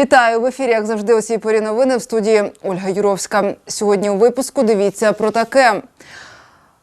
Вітаю в ефірі, як завжди, у цій порі новини в студії Ольга Юровська. Сьогодні у випуску дивіться про таке.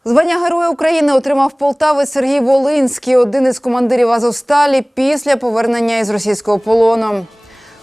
Звання Героя України отримав полтавець Сергій Волинський, один із командирів Азовсталі після повернення із російського полону.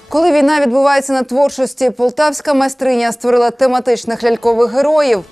Коли війна відбувається на творчості, полтавська майстриня створила тематичних лялькових героїв.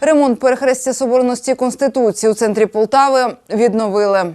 Ремонт перехрестя Соборності Конституції у центрі Полтави відновили.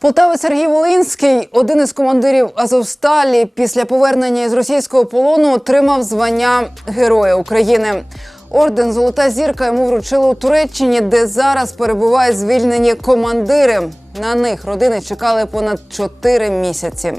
Полтавець Сергій Волинський, один із командирів Азовсталі, після повернення із російського полону отримав звання Героя України. Орден Золота зірка йому вручили у Туреччині, де зараз перебувають звільнені командири. На них родини чекали понад чотири місяці.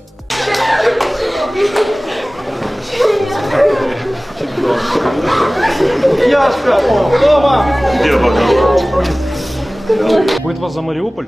Битва за Маріуполь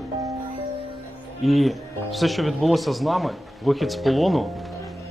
і все, що відбулося з нами, вихід з полону,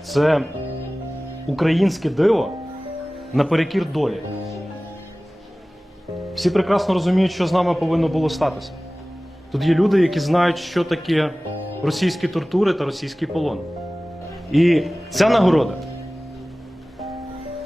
це українське диво наперекір долі. Всі прекрасно розуміють, що з нами повинно було статися. Тут є люди, які знають, що таке російські тортури та російський полон. І ця нагорода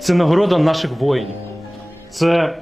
це нагорода наших воїнів. Це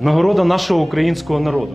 нагорода нашого українського народу.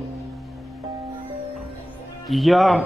І я.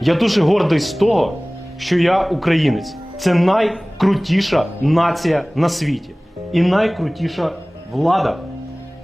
Я дуже гордий з того, що я українець. Це найкрутіша нація на світі. І найкрутіша влада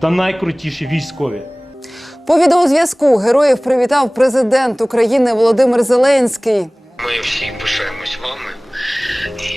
та найкрутіші військові. По відеозв'язку героїв привітав президент України Володимир Зеленський. Ми всі пишаємось вами, і,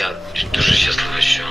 я дуже щасливий, що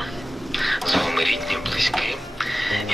з вами рідні, близькі.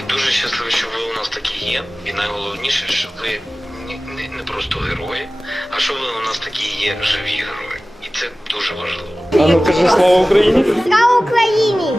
Дуже щасливий, що ви у нас такі є. І найголовніше, що ви не, не, не просто герої, а що ви у нас такі є живі герої. І це дуже важливо. А ну кажи слава Україні! Слава Україні!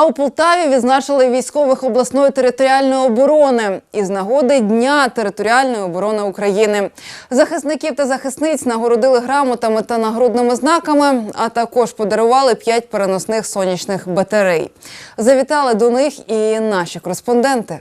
У Полтаві відзначили військових обласної територіальної оборони із нагоди Дня територіальної оборони України. Захисників та захисниць нагородили грамотами та нагрудними знаками, а також подарували п'ять переносних сонячних батарей. Завітали до них і наші кореспонденти.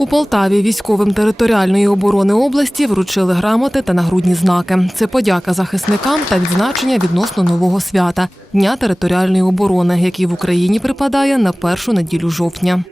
У Полтаві військовим територіальної оборони області вручили грамоти та нагрудні знаки. Це подяка захисникам та відзначення відносно нового свята Дня територіальної оборони, який в Україні припадає на першу неділю жовтня.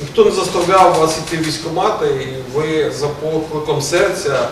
Ніхто не заставляв вас йти в військкомати, і ви за покликом серця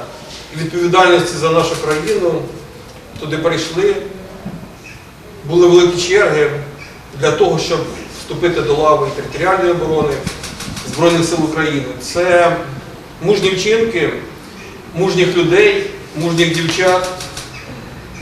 і відповідальності за нашу країну туди прийшли. Були великі черги для того, щоб вступити до лави територіальної оборони Збройних сил України. Це мужні вчинки, мужніх людей, мужніх дівчат,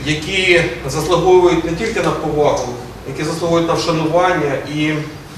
які заслуговують не тільки на повагу, які заслуговують на вшанування. І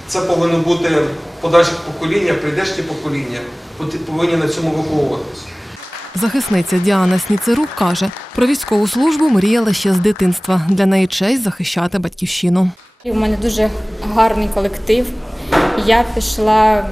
це повинно бути подальших покоління, прийдешні покоління, повинні на цьому виховуватися. Захисниця Діана Сніцерук каже, про військову службу мріяла ще з дитинства. Для неї честь захищати батьківщину. У мене дуже гарний колектив. Я пішла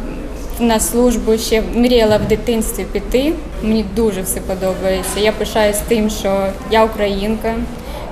на службу ще мріяла в дитинстві піти. Мені дуже все подобається. Я пишаюсь тим, що я українка,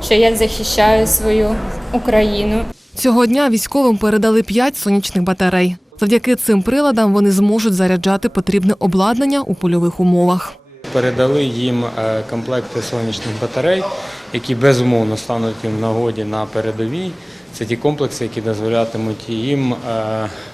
що я захищаю свою Україну. Цього дня військовим передали п'ять сонячних батарей. Завдяки цим приладам вони зможуть заряджати потрібне обладнання у польових умовах. Передали їм е, комплекти сонячних батарей, які безумовно стануть їм в нагоді на передовій. Це ті комплекси, які дозволятимуть їм е,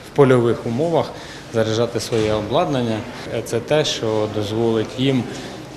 в польових умовах заряджати своє обладнання. Е, Це те, що дозволить їм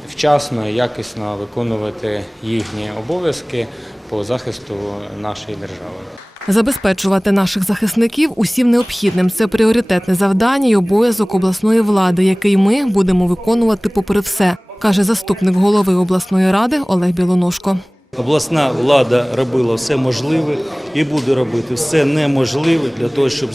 вчасно і якісно виконувати їхні обов'язки по захисту нашої держави. Забезпечувати наших захисників усім необхідним це пріоритетне завдання і обов'язок обласної влади, який ми будемо виконувати попри все, каже заступник голови обласної ради Олег Білоножко. Обласна влада робила все можливе і буде робити все неможливе для того, щоб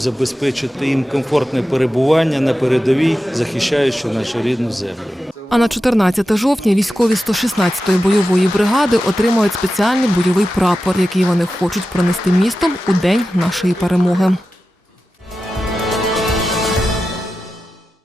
забезпечити їм комфортне перебування на передовій, захищаючи нашу рідну землю. А на 14 жовтня військові 116-ї бойової бригади отримають спеціальний бойовий прапор, який вони хочуть пронести містом у день нашої перемоги.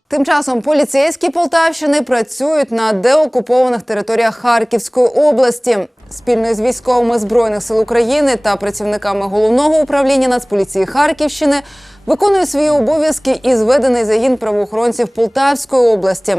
Тим часом поліцейські Полтавщини працюють на деокупованих територіях Харківської області. Спільно з військовими збройних сил України та працівниками головного управління Нацполіції Харківщини виконує свої обов'язки і зведений загін правоохоронців Полтавської області.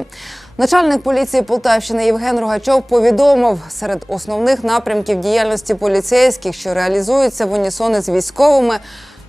Начальник поліції Полтавщини Євген Рогачов повідомив, серед основних напрямків діяльності поліцейських, що реалізуються в унісони з військовими,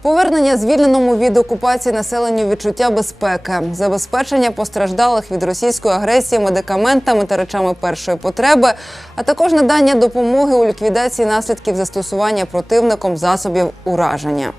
Повернення звільненому від окупації населенню відчуття безпеки, забезпечення постраждалих від російської агресії медикаментами та речами першої потреби, а також надання допомоги у ліквідації наслідків застосування противником засобів ураження.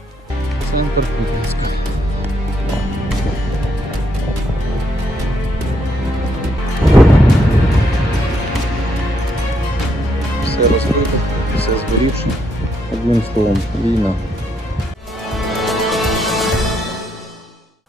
Все розбито, все згорівши. Одним словом, війна.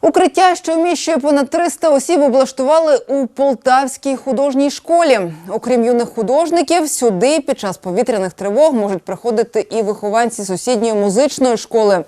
Укриття, що вміщує понад 300 осіб, облаштували у Полтавській художній школі. Окрім юних художників, сюди під час повітряних тривог можуть приходити і вихованці сусідньої музичної школи,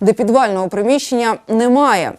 де підвального приміщення немає.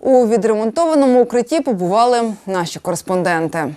У відремонтованому укритті побували наші кореспонденти.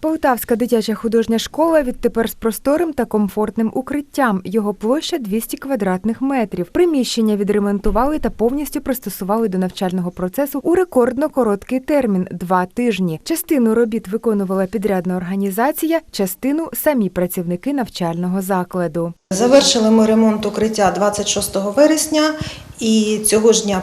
Полтавська дитяча художня школа відтепер з просторим та комфортним укриттям. Його площа 200 квадратних метрів. Приміщення відремонтували та повністю пристосували до навчального процесу у рекордно короткий термін два тижні. Частину робіт виконувала підрядна організація, частину самі працівники навчального закладу. Завершили ми ремонт укриття 26 вересня, і цього ж дня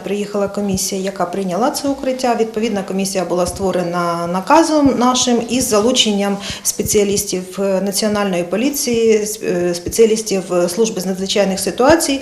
приїхала комісія, яка прийняла це укриття. Відповідна комісія була створена наказом нашим із залученням спеціалістів е, національної поліції, е, спеціалістів е, служби з надзвичайних ситуацій,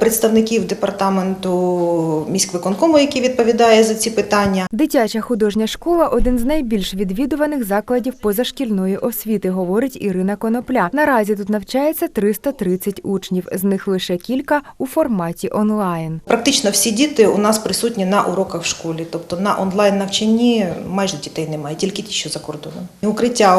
представників департаменту міськвиконкому, який відповідає за ці питання. Дитяча художня школа один з найбільш відвідуваних закладів позашкільної освіти, говорить Ірина Конопля. Наразі тут навчається 330 учнів, з них лише кілька у форматі онлайн. Практично всі діти у нас присутні на уроках в школі, тобто на онлайн навчанні майже дітей немає, тільки ті, що за кордоном. Укриття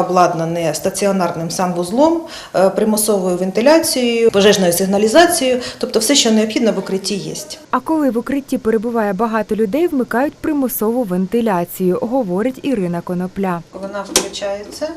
обладнане стаціонарним санвузлом, е, примусовою вентиляцією, пожежною сигналізацією, тобто все, що необхідно в укритті є. А коли в укритті перебуває багато людей, вмикають примусову вентиляцію, говорить Ірина Конопля. Вона включається.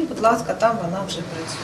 І, будь ласка, там вона вже працює.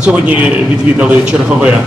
Сьогодні відвідали чергове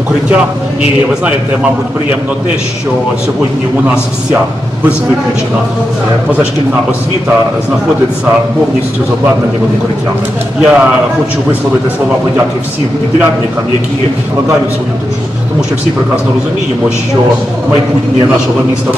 укриття, і ви знаєте, мабуть, приємно те, що сьогодні у нас вся без е, позашкільна освіта знаходиться повністю з обладнаними укриттями. Я хочу висловити слова подяки всім підрядникам, які вкладають свою душу, тому що всі прекрасно розуміємо, що майбутнє нашого міста в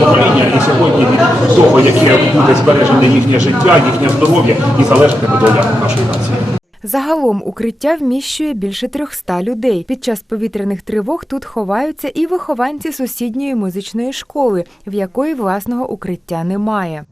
покоління, і сьогодні від того, яке буде збережене їхнє життя, їхнє здоров'я і залежатиме доля нашої нації. Загалом укриття вміщує більше 300 людей. Під час повітряних тривог тут ховаються і вихованці сусідньої музичної школи, в якої власного укриття немає.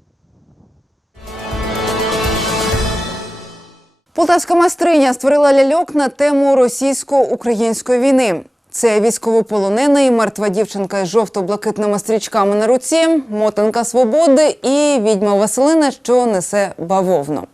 Полтавська майстриня створила ляльок на тему російсько-української війни. Це військовополонений, мертва дівчинка із жовто-блакитними стрічками на руці, мотанка свободи і відьма Василина, що несе бавовну.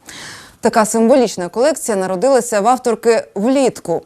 Така символічна колекція народилася в авторки влітку.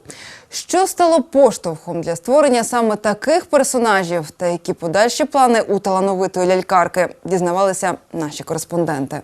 Що стало поштовхом для створення саме таких персонажів та які подальші плани у талановитої лялькарки, дізнавалися наші кореспонденти.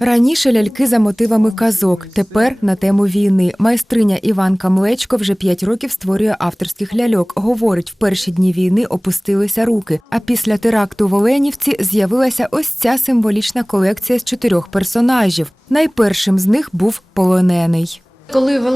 Раніше ляльки за мотивами казок, тепер на тему війни. Майстриня Іванка Млечко вже п'ять років створює авторських ляльок. Говорить, в перші дні війни опустилися руки. А після теракту в Оленівці з'явилася ось ця символічна колекція з чотирьох персонажів. Найпершим з них був полонений. Коли в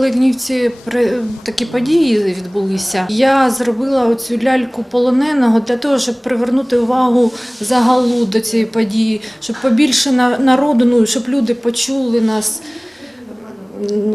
при- такі події відбулися, я зробила оцю ляльку полоненого для того, щоб привернути увагу загалу до цієї події, щоб побільше на- народу, ну щоб люди почули нас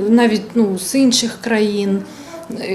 навіть ну, з інших країн.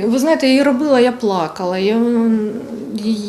Ви знаєте, я її робила, я плакала. Я,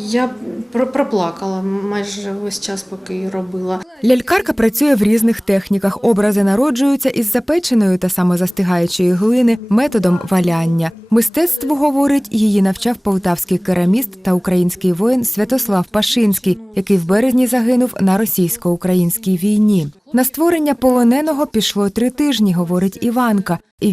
я проплакала майже весь час, поки її робила. Лялькарка працює в різних техніках. Образи народжуються із запеченої та самозастигаючої глини методом валяння. Мистецтво, говорить, її навчав полтавський кераміст та український воїн Святослав Пашинський, який в березні загинув на російсько-українській війні. На створення полоненого пішло три тижні, говорить Іванка, і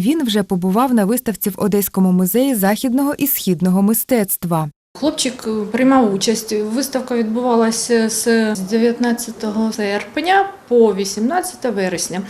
він вже побував на виставці в Одеському музеї західного і східного мистецтва. Хлопчик е, приймав участь. Виставка відбувалася з 19 серпня по 18 вересня.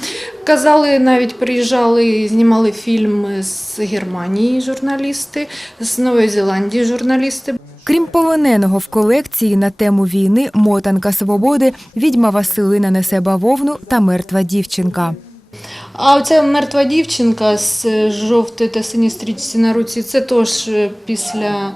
Казали, навіть приїжджали, знімали фільм з Германії журналісти, з Нової Зеландії журналісти. Крім полоненого в колекції на тему війни Мотанка свободи, відьма Василина несе бавовну та мертва дівчинка. А оця мертва дівчинка з жовтої та синій стрічці на руці це теж е, після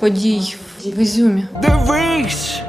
подій в Ізюмі. Дивись,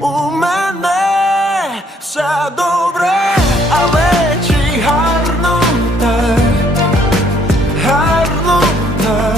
у мене все добре, але чи гарно так, гарно так.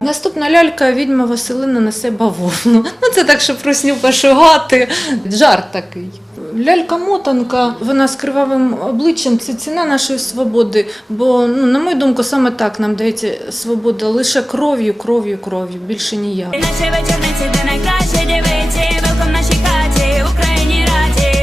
Наступна лялька відьма Василина несе бавовну. Ну це так, щоб проснюка шугати. Жарт такий. Лялька-мотанка, вона з кривавим обличчям це ціна нашої свободи. Бо, ну, на мою думку, саме так нам дається свобода лише кров'ю, кров'ю, кров'ю, більше ніяк. Наші вечорниці, де найкраще дівиці, велком нашій хаті, Україні раді.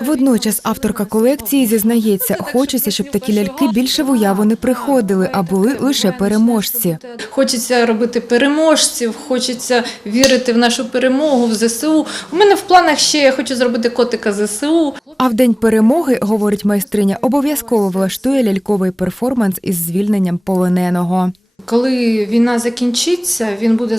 Водночас авторка колекції зізнається, хочеться, щоб такі ляльки більше в уяву не приходили, а були лише переможці. Хочеться робити переможців, хочеться вірити в нашу перемогу, в ЗСУ. У мене в планах ще я хочу зробити котика ЗСУ. А в день перемоги, говорить майстриня, обов'язково влаштує ляльковий перформанс із звільненням полоненого. Коли війна закінчиться, він буде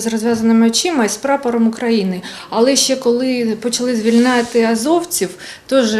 з розв'язаними очима і з прапором України. Але ще коли почали звільняти азовців, теж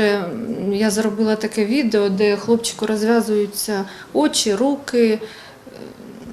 я зробила таке відео, де хлопчику розв'язуються очі, руки. Е,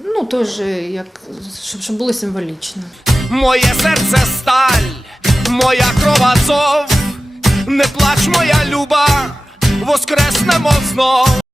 Ну, теж як щоб, щоб було символічно. Моє серце сталь, моя кров азов, не плач, моя люба, воскреснемо знов.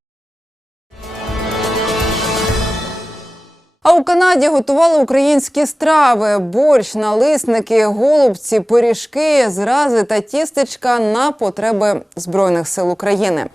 А у Канаді готували українські страви: борщ, налисники, голубці, пиріжки, зрази та тістечка на потреби збройних сил України.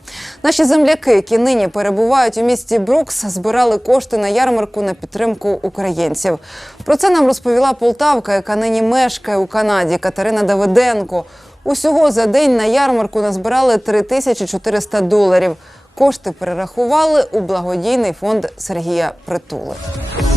Наші земляки, які нині перебувають у місті Брукс, збирали кошти на ярмарку на підтримку українців. Про це нам розповіла Полтавка, яка нині мешкає у Канаді, Катерина Давиденко. Усього за день на ярмарку назбирали 3400 доларів. Кошти перерахували у благодійний фонд Сергія Притули.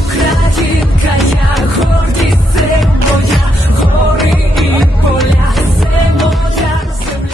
Українка, я гордість, це моя гори і поля, це моя земля.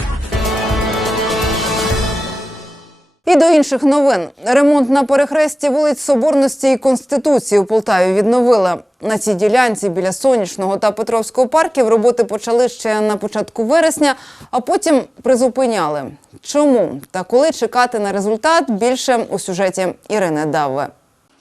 І до інших новин. Ремонт на перехресті вулиць Соборності і Конституції у Полтаві відновили. На цій ділянці біля Сонячного та Петровського парків роботи почали ще на початку вересня, а потім призупиняли. Чому та коли чекати на результат більше у сюжеті Ірини Давве.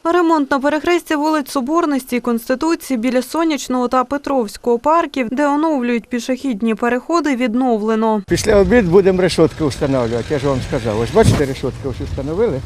Ремонт на перехресті вулиць Соборності і Конституції біля Сонячного та Петровського парків, де оновлюють пішохідні переходи, відновлено. Після обід будемо решетки встановлювати, я ж вам сказав. Ось бачите, решетки ось встановили,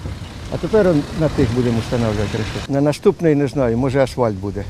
а тепер на тих будемо встановлювати решетки. На наступний не знаю, може асфальт буде.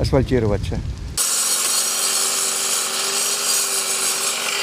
Асфальтуватися.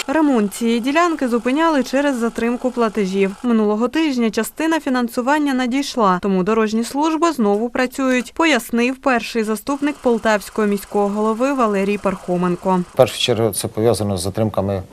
Ремонт цієї ділянки зупиняли через затримку платежів. Минулого тижня частина фінансування надійшла, тому дорожні служби знову працюють, пояснив перший заступник полтавського міського голови Валерій Пархоменко. В першу чергу це пов'язано з затримками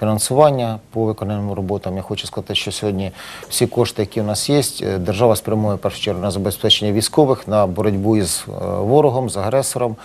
фінансування по виконаним роботам. Я хочу сказати, що сьогодні всі кошти, які у нас є, е, держава спрямує в першу чергу на забезпечення військових, на боротьбу із е, ворогом, з агресором.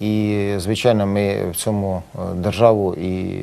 І, звичайно, ми в цьому е, державу і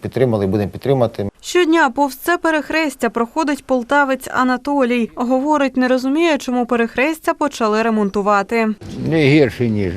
підтримали, і будемо підтримати. Щодня повз це перехрестя проходить полтавець Анатолій. Говорить, не розуміє, чому перехрестя почали ремонтувати. Не гірше, ніж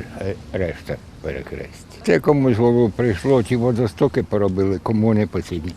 решта перехрестя. Це комусь голову прийшло, ті водостоки поробили, кому не потрібні.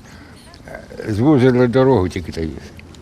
Е, Звузили дорогу тільки та.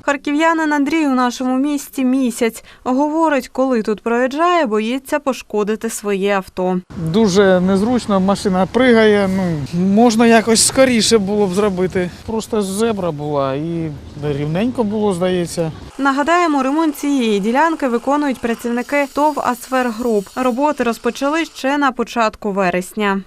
Харків'янин Андрій у нашому місті місяць. Говорить, коли тут проїжджає, боїться пошкодити своє авто. Дуже незручно, машина пригає. Ну можна якось скоріше було б зробити. Просто зебра була і рівненько було, здається. Нагадаємо, ремонт цієї ділянки виконують працівники ТОВ «Асфер Груп». Роботи розпочали ще на початку вересня.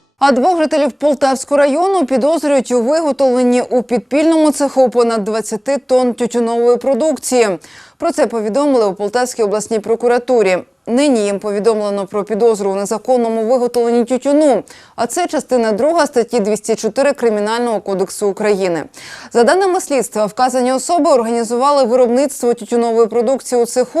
А двох жителів Полтавського району підозрюють у виготовленні у підпільному цеху понад 20 тонн тютюнової продукції. Про це повідомили у Полтавській обласній прокуратурі. Нині їм повідомлено про підозру у незаконному виготовленні тютюну. А це частина 2 статті 204 Кримінального кодексу України. За даними слідства, вказані особи організували виробництво тютюнової продукції у цеху,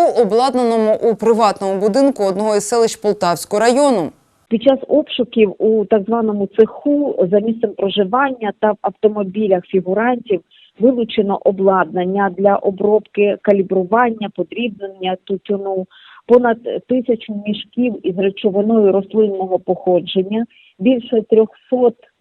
обладнаному у приватному будинку одного із селищ Полтавського району. Під час обшуків у так званому цеху за місцем проживання та в автомобілях фігурантів вилучено обладнання для обробки, калібрування, подрібнення тютюну, понад тисячу мішків із речовиною рослинного походження, більше 300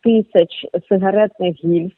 тисяч сигаретних гільз,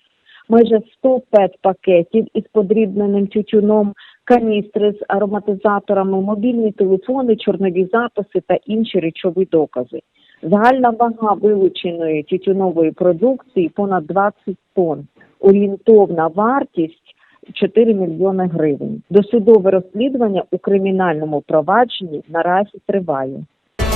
майже 100 пет-пакетів із подрібненим тютюном, каністри з ароматизаторами, мобільні телефони, чорнові записи та інші речові докази. Загальна вага вилученої тютюнової продукції понад 20 тонн. Орієнтовна вартість 4 мільйони гривень. Досудове розслідування у кримінальному провадженні наразі триває.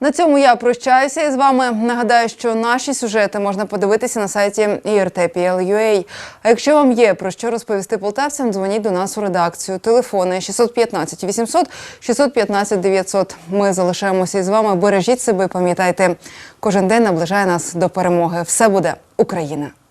На цьому я прощаюся із вами. Нагадаю, що наші сюжети можна подивитися на сайті IRT.PL.UA. А якщо вам є про що розповісти полтавцям, дзвоніть до нас у редакцію. Телефони 615 800 615 900. Ми залишаємося із вами. Бережіть себе, пам'ятайте, кожен день наближає нас до перемоги. Все буде Україна!